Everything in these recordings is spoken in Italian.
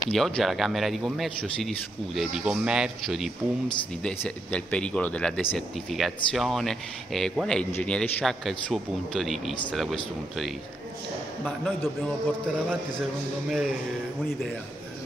Quindi oggi alla Camera di Commercio si discute di commercio, di PUMS, di del pericolo della desertificazione. Eh, qual è, ingegnere Sciacca, il suo punto di vista da questo punto di vista? Ma noi dobbiamo portare avanti, secondo me, un'idea,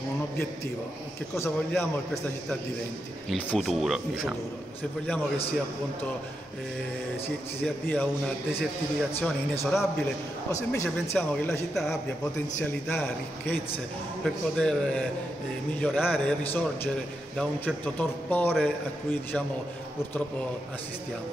un obiettivo, che cosa vogliamo che questa città diventi. Il futuro. Il diciamo. futuro. Se vogliamo che sia appunto, eh, si, si avvia una desertificazione inesorabile o se invece pensiamo che la città abbia potenzialità, ricchezze per poter eh, migliorare e risorgere da un certo torpore a cui diciamo, purtroppo assistiamo.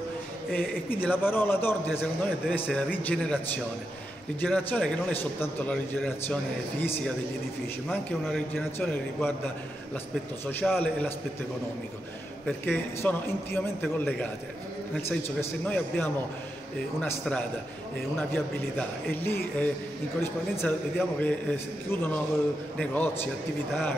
E, e quindi la parola d'ordine secondo me deve essere rigenerazione Rigenerazione che non è soltanto la rigenerazione fisica degli edifici, ma anche una rigenerazione che riguarda l'aspetto sociale e l'aspetto economico, perché sono intimamente collegate, nel senso che se noi abbiamo eh, una strada, eh, una viabilità e lì eh, in corrispondenza vediamo che chiudono negozi, attività,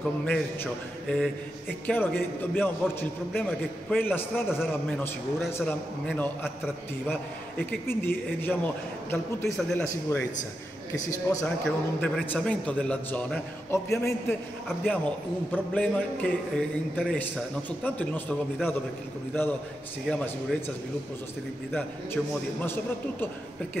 commercio, è chiaro che dobbiamo porci il problema che quella strada sarà meno sicura, sarà meno attrattiva e che quindi diciamo, dal punto di vista della sicurezza che si sposa anche con un deprezzamento della zona, ovviamente abbiamo un problema che eh, interessa non soltanto il nostro comitato, perché il comitato si chiama sicurezza, sviluppo, sostenibilità, c'è un motivo, ma soprattutto perché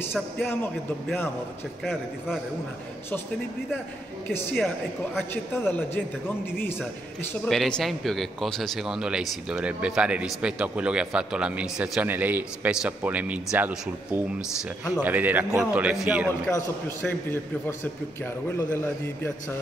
sappiamo che dobbiamo cercare di fare una sostenibilità che sia ecco, accettata dalla gente, condivisa e soprattutto... Per esempio che cosa secondo lei si dovrebbe fare rispetto a quello che ha fatto l'amministrazione? Lei spesso ha polemizzato sul PUMS allora, e avete raccolto le firme. il caso più semplice e più, forse più chiaro, quello della, di Piazza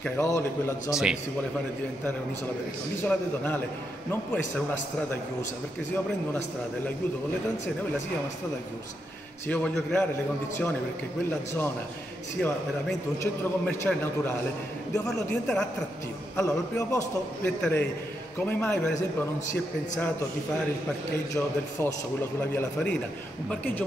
Cairoli, quella zona sì. che si vuole fare diventare un'isola pedonale. L'isola pedonale non può essere una strada chiusa, perché se io prendo una strada e la chiudo con le transenne, quella si chiama strada chiusa. Se io voglio creare le condizioni perché quella zona sia veramente un centro commerciale naturale, devo farlo diventare attrattivo. Allora, al primo posto metterei come mai per esempio non si è pensato di fare il parcheggio del Fosso, quello sulla via La Farina, un parcheggio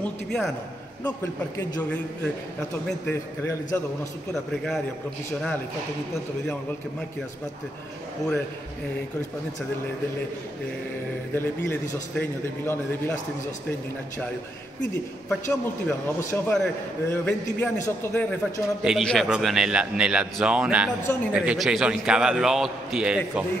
multipiano, non quel parcheggio che eh, attualmente è realizzato con una struttura precaria, provvisionale, che ogni tanto vediamo qualche macchina sbatte pure eh, in corrispondenza delle, delle, eh, delle, pile di sostegno, dei piloni, dei pilastri di sostegno in acciaio. Quindi facciamo molti piani, lo possiamo fare 20 eh, piani sottoterra e facciamo una bella E dice piazza. proprio nella, nella zona, nella zona perché ci sono i cavallotti e ecco, devi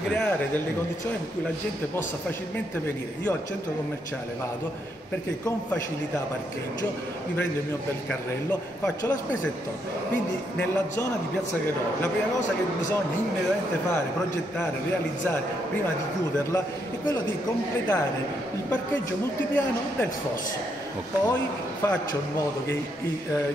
creare delle condizioni per cui la gente possa facilmente venire. Io al centro commerciale vado perché con facilità parcheggio, mi prendo il mio bel carrello, faccio la spesa e torno. Quindi nella zona di Piazza Cherone la prima cosa che bisogna immediatamente fare, progettare, realizzare prima di chiuderla è quello di completare il parcheggio multipiano del fosso. Poi faccio in modo che i, eh, i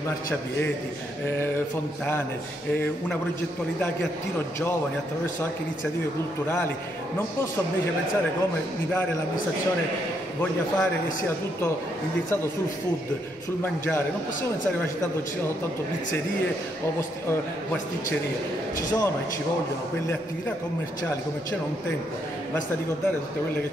marciapiedi, eh, fontane, eh, una progettualità che attiro giovani attraverso anche iniziative culturali, non posso invece pensare come mi pare l'amministrazione voglia fare che sia tutto indirizzato sul food, sul mangiare, non possiamo pensare che una città dove ci siano soltanto pizzerie o eh, pasticcerie, ci sono e ci vogliono quelle attività commerciali come c'erano un tempo, basta ricordare tutte quelle che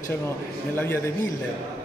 c'erano nella via dei Mille,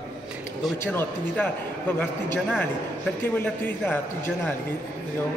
dove c'erano attività proprio artigianali, perché quelle attività artigianali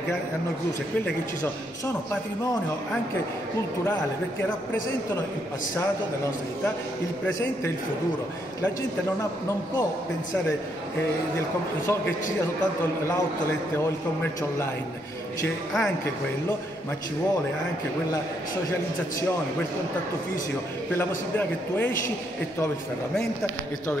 che hanno chiuso e quelle che ci sono sono patrimonio anche culturale perché rappresentano il passato della nostra città, il presente e il futuro. La gente non, ha, non può pensare eh, del, so che ci sia soltanto l'outlet o il commercio online, c'è anche quello, ma ci vuole anche quella socializzazione, quel contatto fisico, quella possibilità che tu esci e trovi il ferramenta, e trovi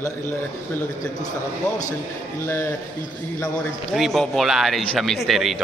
la, il, quello che ti aggiusta la borsa, il, il, il, il lavoro il. Ripopolare diciamo, il ecco, territorio.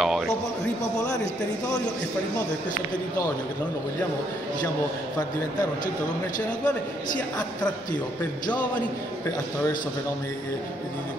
Ripopolare il territorio e fare in modo che questo territorio, che noi lo vogliamo diciamo, far diventare un centro commerciale naturale, sia attrattivo per giovani, per, attraverso fenomeni eh,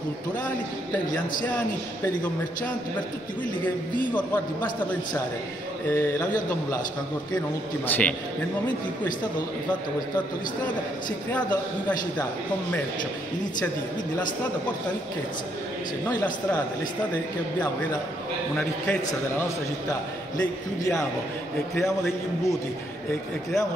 culturali, per gli anziani, per i commercianti, per tutti quelli che vivono, guardi basta pensare eh, la via Don Blasco, ancorché non ultimata, sì. nel momento in cui è stato fatto quel tratto di strada si è creata vivacità, commercio, iniziative, quindi la strada porta ricchezza. Se noi la strada, le strade che abbiamo, che era una ricchezza della nostra città, le chiudiamo, eh, creiamo degli imbuti, eh, creiamo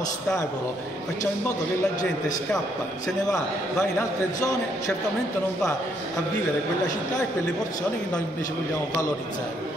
ostacolo, facciamo in modo che la gente scappa, se ne va, va in altre zone, certamente non va a vivere quella città e quelle porzioni che noi invece vogliamo valorizzare.